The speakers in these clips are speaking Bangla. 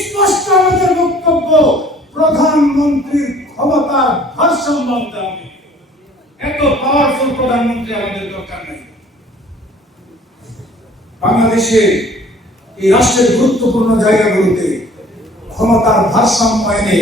স্পষ্ট আমাদের বক্তব্য, প্রধানমন্ত্রীর ক্ষমতার ভারসাম্য এত পাওয়ারফুল প্রধানমন্ত্রী আমাদের দরকার নেই। বাংলাদেশে এই রাষ্ট্রের গুরুত্বপূর্ণ জায়গাগুলোতে ক্ষমতার ভারসাম্য এনে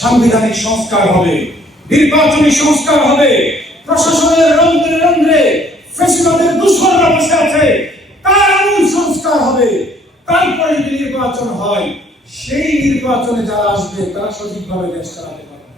সাংবিধানিক সংস্কার হবে, নির্বাচনী সংস্কার হবে প্রশাসনের রন্ধ্রে রন্ধ্রে ফেসিবাদের দুশ্মনরা বসে আছে তার আমূল সংস্কার হবে তারপরে যদি নির্বাচন হয় সেই নির্বাচনে যারা আসবে তারা সঠিকভাবে দেশ চালাতে পারবে।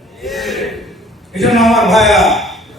এই জন্য আমার ভাইয়া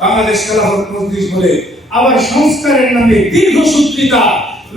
বাংলাদেশ খেলাফত মজলিস বলে আবার সংস্কারের নামে দীর্ঘসূত্রিতা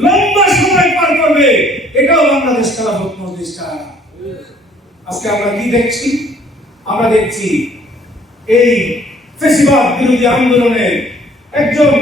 লম্বা সময় পার করবে, এটাও বাংলাদেশ খেলাফত মজলিস চায় আজকে আমরা কি দেখছি? আমরা দেখছি এই ফেসিবাদ বিরোধী আন্দোলনের একজন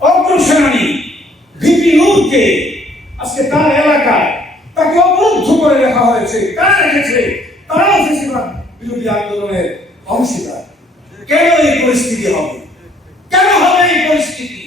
অগ্রসেনানী ভিপি নূরকে আজকে তার এলাকায় তাকে অবরুদ্ধ করে রাখা হয়েছে কারা রেখেছে। তারাও ফেসিবাদ বিরোধী আন্দোলনের অংশীদার। কেন এই পরিস্থিতি হবে? কেন হবে এই পরিস্থিতি?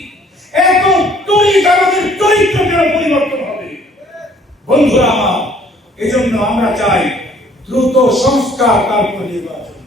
এত তরিক আমাদের চরিত্র কেন পরিবর্তন হবে? বন্ধুরা আমার, এজন্য আমরা চাই দ্রুত সংস্কার তারপর নির্বাচন।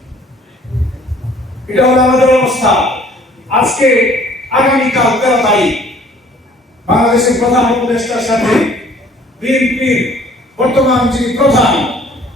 এটা হলো আমাদের অবস্থা। আজকে আগামীকাল তেরো তারিখ, বাংলাদেশের প্রধান উপদেষ্টার সাথে বিএনপির বর্তমান যিনি প্রধান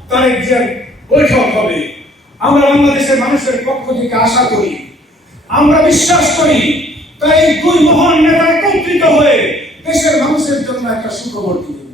জিয়ার বৈঠক হবে। আমরা বাংলাদেশের মানুষের পক্ষ থেকে আশা করি, আমরা বিশ্বাস করি, তাই দুই মহান নেতা একত্রিত হয়ে দেশের মানুষের জন্য একটা সুখবর দিবেন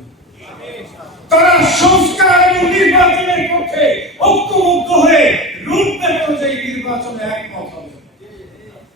তারা সংস্কার এবং নির্বাচনের পক্ষে ঐক্যবদ্ধ হয়ে রূপরেখ অনুযায়ী নির্বাচনে একমত হবে।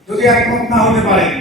যদি একমত না হতে পারেন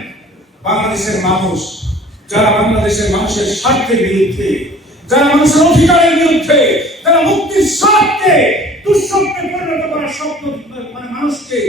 বাংলাদেশের মানুষ, যারা বাংলাদেশের মানুষের স্বার্থের বিরুদ্ধে, যারা মানুষের অধিকারের বিরুদ্ধে যারা মুক্তির স্বার্থে দুঃস্বপ্নে পরিণত করার স্বপ্ন মানে মানুষকে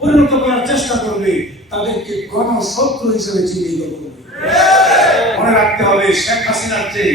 পরিণত করার চেষ্টা করবে, তাদেরকে গণশত্রু হিসেবে চিহ্নিত করবে। মনে রাখতে হবে, শেখ হাসিনার চেয়ে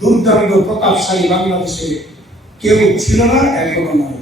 দুর্দান্ত, প্রতাপশালী বাংলাদেশে কেউ ছিল না, এখনও নয়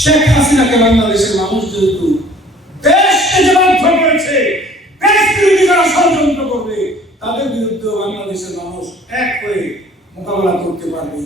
শেখ হাসিনাকে বাংলাদেশের মানুষ যেহেতু দেশকে যে বাধ্য করেছে, দেশ বিরোধী যারা ষড়যন্ত্র করবে, তাদের বিরুদ্ধে বাংলাদেশের মানুষ মোকাবেলা করতে পারবে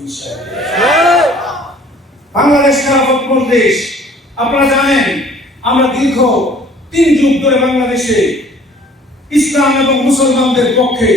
বাংলাদেশ খেলাফত মজলিস আপনারা জানেন আমরা দীর্ঘ তিন যুগ ধরে বাংলাদেশে ইসলাম এবং মুসলমানদের পক্ষে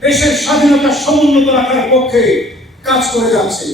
দেশের স্বাধীনতা সমুন্নত রাখার পক্ষে কাজ করে যাচ্ছে।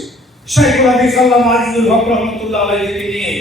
শাইখুল হাদিস আল্লামা আজিজুল হক রহমতুল্লাহ আলাইহিকে নিয়ে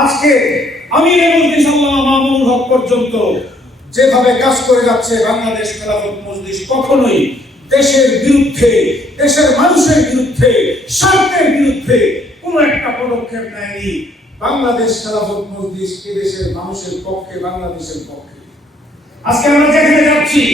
আজকে আমির মুজলিস আল্লামা মামুনুল হক পর্যন্ত যেভাবে কাজ করে যাচ্ছে বাংলাদেশ খেলাফত মজলিস কখনোই দেশের বিরুদ্ধে, দেশের মানুষের বিরুদ্ধে স্বার্থের বিরুদ্ধে কোনো একটা পদক্ষেপ নেয়নি। বাংলাদেশ খেলাফত মজলিস এদেশের মানুষের পক্ষে, বাংলাদেশের পক্ষে। আজকে আমরা যেখানে যাচ্ছি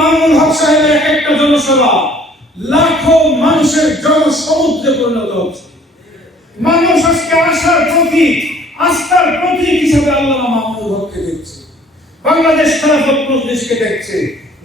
মামুনুল হক সাহেবের এক একটা জনসভা, লাখো মানুষের পরিণত হচ্ছে। মানুষ আজকে আশার প্রতীক, আস্থার প্রতীক হিসেবে আল্লামা মামুনুল হককে দেখছে। বাংলাদেশ খেলাফত মজলিসকে দেখছে।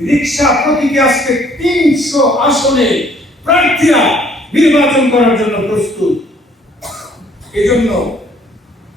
রিক্সা প্রতীকে আজকে তিনশো আসনে প্রার্থীরা নির্বাচন করার জন্য প্রস্তুত। এজন্য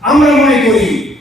আমরা মনে করি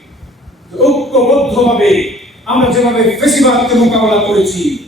ঐক্যবদ্ধভাবে আমরা যেভাবে ফেসিবাদকে মোকাবেলা করেছি,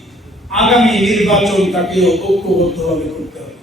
আগামী নির্বাচন নির্বাচনটাকেও ঐক্যবদ্ধভাবে করতে হবে।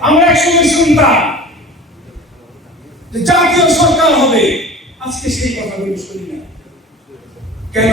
আমরা একসঙ্গে শুনতাম জাতীয় সরকার হবে। আজকে সেই কথাগুলো শুনি না। কেন?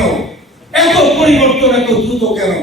এত পরিবর্তন, এত দ্রুত কেন?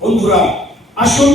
বন্ধুরা, আসুন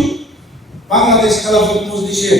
বাংলাদেশ খেলাফত মজলিসের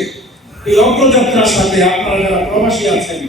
এই অগ্রযাত্রার সাথে আপনারা যারা প্রবাসী আছেন,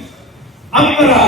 আপনারা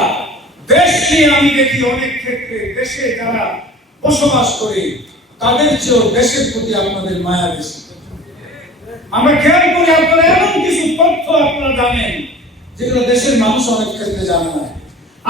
দেশ নিয়ে আমি দেখি অনেক ক্ষেত্রে দেশে যারা বসবাস করে, তাদের চেয়েও দেশের প্রতি আপনাদের মায়া বেশি। আমরা খেয়াল করি আপনারা এমন কিছু তথ্য আপনারা জানেন, যেগুলো দেশের মানুষ অনেক ক্ষেত্রে জানে না।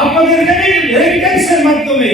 আপনাদের মাধ্যমে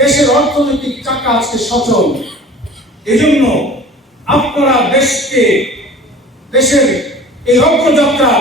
দেশের অর্থনৈতিক চাকা আজকে সচল। এজন্য আপনারা দেশকে, দেশের এই অগ্রযাত্রা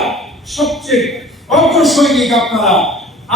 সবচেয়ে অগ্রসৈনিক আপনারা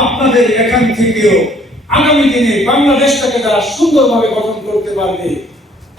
আপনাদের এখান থেকেও আগামী দিনে বাংলাদেশটাকে যারা সুন্দরভাবে গঠন করতে পারবে,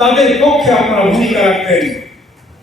তাদের পক্ষে আপনারা ভূমিকা রাখবেন।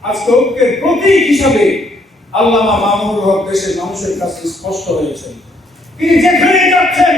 আজকে ঐক্যের প্রতীক হিসাবে আল্লামা মামুনুল হক দেশের মানুষের কাছে স্পষ্ট হয়েছেন। তিনি যেখানে যাচ্ছেন,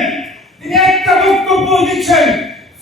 তিনি একটা বক্তব্য দিচ্ছেন।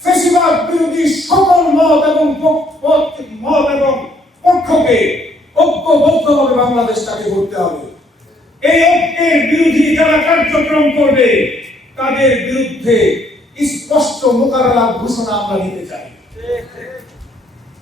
ফেসিবাদ বিরোধী সকল মত এবং মত এবং পক্ষকে ঐক্যবদ্ধভাবে বাংলাদেশটাকে করতে হবে। এই ঐক্যের বিরোধী যারা কার্যক্রম করবে, তাদের বিরুদ্ধে স্পষ্ট মোকাবেলা ঘোষণা আমরা নিতে চাই।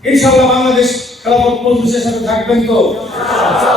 ইনশাআল্লাহ বাংলাদেশ খেলাফত মজলিসের সাথে থাকবেন তো?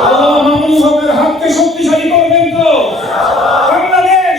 আল্লাহ মামুনুল হকের হাতকে শক্তিশালী করবেন তো বাংলাদেশ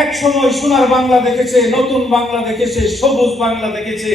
এক সময় সোনার বাংলা দেখেছে, নতুন বাংলা দেখেছে, সবুজ বাংলা দেখেছে।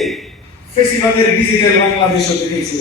ফেসিবাদের ডিজিটাল বাংলাদেশও দেখেছে।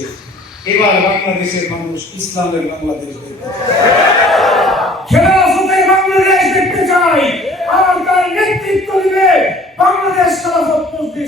এবার বাংলাদেশের মানুষ ইসলামের বাংলাদেশ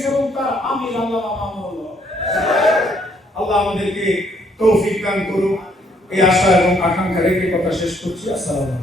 এবং আল্লাহ আমাদেরকে তৌফিক দান করুক। এই আশা এবং আকাঙ্ক্ষা রেখে কথা শেষ করছি। আসসালামু